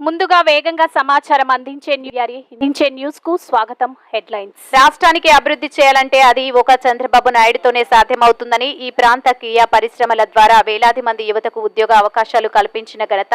ముందుగా వేగంగా సమాచారం అందించే న్యూ- అందించే న్యూస్కు స్వాగతం హెడ్లైన్స్. రాష్ట్రానికి అభివృద్ధి చేయాలంటే అది ఒక చంద్రబాబు నాయుడుతోనే సాధ్యమవుతుందని ఈ ప్రాంత కియా పరిశ్రమల ద్వారా వేలాది మంది యువతకు ఉద్యోగ అవకాశాలు కల్పించిన ఘనత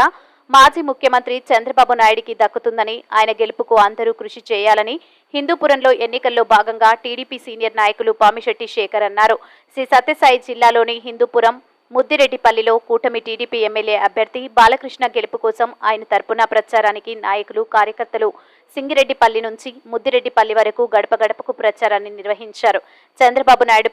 మాజీ ముఖ్యమంత్రి చంద్రబాబు నాయుడికి దక్కుతుందని ఆయన గెలుపుకు అందరూ కృషి చేయాలని హిందూపురంలో ఎన్నికల్లో భాగంగా టీడీపీ సీనియర్ నాయకులు పామిశెట్టి శేఖర్ అన్నారు. శ్రీ సత్యసాయి జిల్లాలోని హిందూపురం ముద్దిరెడ్డిపల్లిలో కూటమి టీడీపీ ఎమ్మెల్యే అభ్యర్థి బాలకృష్ణ గెలుపు కోసం ఆయన తరపున ప్రచారానికి నాయకులు కార్యకర్తలు సింగిరెడ్డిపల్లి నుంచి ముద్దిరెడ్డిపల్లి వరకు గడప గడపకు ప్రచారాన్ని నిర్వహించారు. చంద్రబాబు నాయుడు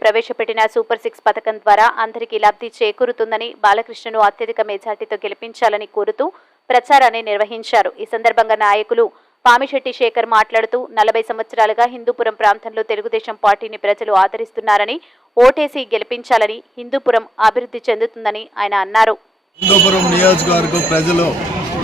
ప్రవేశపెట్టిన సూపర్ సిక్స్ పథకం ద్వారా అందరికీ లబ్ధి చేకూరుతుందని బాలకృష్ణను అత్యధిక మెజార్టీతో గెలిపించాలని కోరుతూ ప్రచారాన్ని నిర్వహించారు. ఈ సందర్భంగా నాయకులు పామిశెట్టి శేఖర్ మాట్లాడుతూ నలభై సంవత్సరాలుగా హిందూపురం ప్రాంతంలో తెలుగుదేశం పార్టీని ప్రజలు ఆదరిస్తున్నారని ఓటేసి గెలిపించాలని హిందూపురం అభివృద్ధి చెందుతుందని ఆయన అన్నారు. హిందూపురం నియోజకవర్గ ప్రజలు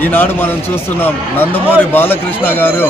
ఈనాడు మనం చూస్తున్నాం నందమూరి బాలకృష్ణ గారు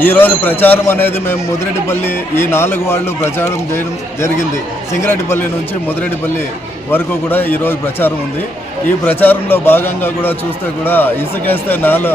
ఈరోజు ప్రచారం అనేది మేము ముదిరెడ్డిపల్లి ఈ నాలుగు వాళ్ళు ప్రచారం చేయడం జరిగింది. సింగరెడ్డిపల్లి నుంచి ముదిరెడ్డిపల్లి వరకు కూడా ఈరోజు ప్రచారం ఉంది. ఈ ప్రచారంలో భాగంగా కూడా చూస్తే కూడా ఇసుకేస్తే నేల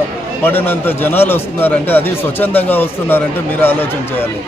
పడినంత జనాలు వస్తున్నారంటే అది స్వచ్ఛందంగా వస్తున్నారంటే మీరు ఆలోచన చేయాలి.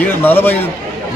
ఈ నలభై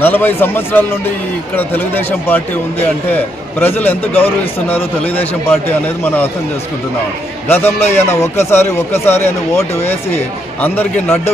నలభై సంవత్సరాల నుండి ఇక్కడ తెలుగుదేశం పార్టీ ఉంది అంటే ప్రజలు ఎంత గౌరవిస్తున్నారు తెలుగుదేశం పార్టీ అనేది మనం అర్థం చేసుకుంటున్నాం. గతంలో ఈయన ఒక్కసారి ఒక్కసారి అని ఓటు వేసి అందరికీ నడ్డు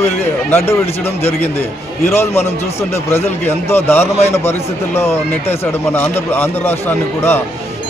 నడ్డు విడిచడం జరిగింది. ఈరోజు మనం చూస్తుంటే ప్రజలకి ఎంతో దారుణమైన పరిస్థితుల్లో నెట్టేశాడు మన ఆంధ్ర ఆంధ్ర రాష్ట్రాన్ని కూడా.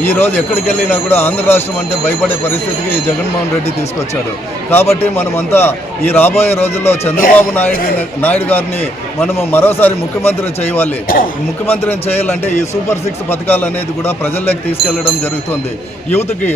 ఈ రోజు ఎక్కడికి వెళ్ళినా కూడా ఆంధ్ర రాష్ట్రం అంటే భయపడే పరిస్థితికి ఈ జగన్మోహన్ రెడ్డి తీసుకొచ్చాడు. కాబట్టి మనమంతా ఈ రాబోయే రోజుల్లో చంద్రబాబు నాయుడు నాయుడు గారిని మనము మరోసారి ముఖ్యమంత్రి చేయాలి. ముఖ్యమంత్రిని చేయాలంటే ఈ సూపర్ సిక్స్ పథకాలు అనేది కూడా ప్రజల్లోకి తీసుకెళ్ళడం జరుగుతుంది. యూత్కి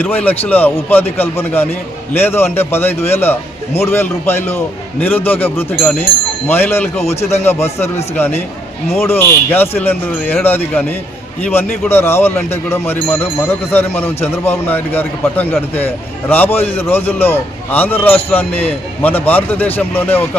ఇరవై లక్షల ఉపాధి కల్పన కానీ లేదు అంటే పదహైదు వేల మూడు వేల రూపాయలు నిరుద్యోగ భృతి కానీ మహిళలకు ఉచితంగా బస్ సర్వీస్ కానీ మూడు గ్యాస్ సిలిండర్ ఏడాది కానీ ఇవన్నీ కూడా రావాలంటే కూడా మరి మనం మరొకసారి మనం చంద్రబాబు నాయుడు గారికి పట్టం కడితే రాబోయే రోజుల్లో ఆంధ్ర రాష్ట్రాన్ని మన భారతదేశంలోనే ఒక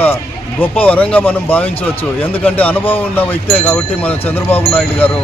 గొప్ప వరంగా మనం భావించవచ్చు. ఎందుకంటే అనుభవం ఉన్న వ్యక్తే కాబట్టి మన చంద్రబాబు నాయుడు గారు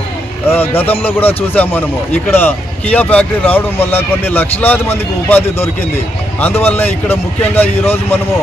గతంలో కూడా చూసాం మనము. ఇక్కడ కియా ఫ్యాక్టరీ రావడం వల్ల కొన్ని లక్షలాది మందికి ఉపాధి దొరికింది. అందువల్ల ఇక్కడ ముఖ్యంగా ఈరోజు మనము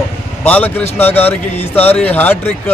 బాలకృష్ణ గారికి ఈసారి హ్యాట్రిక్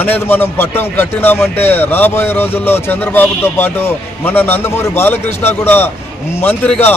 అనేది మనం పట్టం కట్టినామంటే రాబోయే రోజుల్లో చంద్రబాబుతో పాటు మన నందమూరి బాలకృష్ణ కూడా మంత్రిగా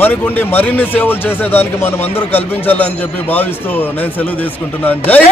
మనకుండి మరిన్ని సేవలు చేసేదానికి మనం అందరూ కల్పించాలని చెప్పి భావిస్తూ నేను సెలవు తీసుకుంటున్నాను. జై